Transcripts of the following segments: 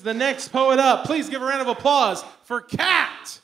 the next poet up. Please give a round of applause for Kat.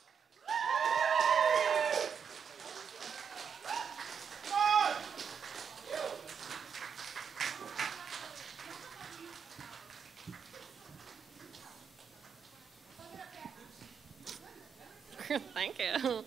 Thank you.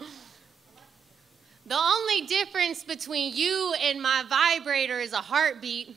The only difference between you and my vibrator is a heartbeat.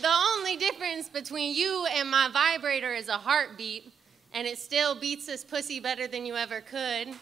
the only difference between you and my vibrator is a heartbeat, and it still beats this pussy better than you ever could.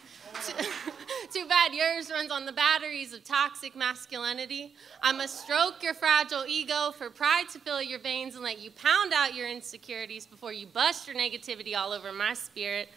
Too bad yours runs on the batteries of toxic masculinity. I must stroke your fragile ego for pride to fill your veins and let you pound out your insecurities before you bust your negativity all over my spirit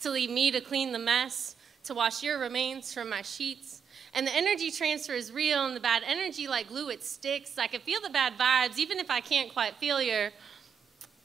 to leave me to clean the mess, to wash your remains from my sheets. And the energy transfer is real, and the bad energy, like glue, it sticks. I can feel the bad vibes, even if I can't quite feel your.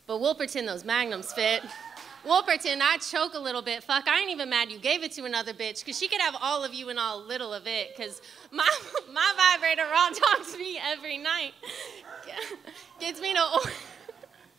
But we'll pretend those magnums fit. We'll pretend I choke a little bit. Fuck, I ain't even mad you gave it to another bitch, because she could have all of you and all little of it, because my, my vibrator raw talks me every night. Gets me to.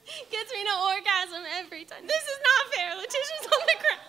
gets me to orgasm every time. This is not fair. Letitia's on the ground.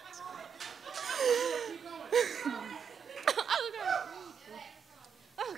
oh, God. Oh,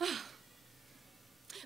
God.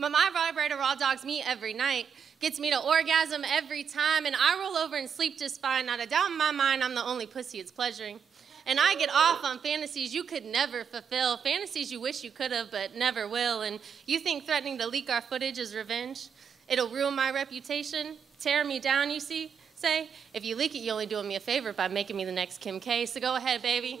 But my vibrator raw dogs me every night, gets me to orgasm every time, and I roll over and sleep just fine. Not a doubt in my mind, I'm the only pussy it's pleasuring. And I get off on fantasies you could never fulfill, fantasies you wish you could have, but never will. And you think threatening to leak our footage is revenge? It'll ruin my reputation, tear me down, you see? Say, if you leak it, you're only doing me a favor by making me the next Kim K. So go ahead, baby.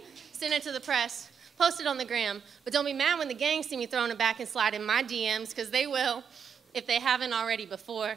Send it to the press. Post it on the gram. But don't be mad when the gang see me throwing it back and sliding my DMs, because they will if they haven't already before.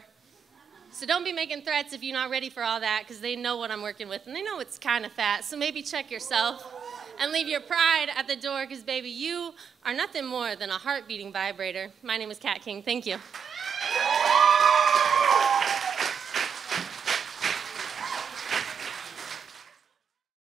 So don't be making threats if you're not ready for all that, because they know what I'm working with, and they know it's kind of fat. So maybe check yourself and leave your pride at the door, because baby, you are nothing more than a heart beating vibrator. My name is Kat King. Thank you.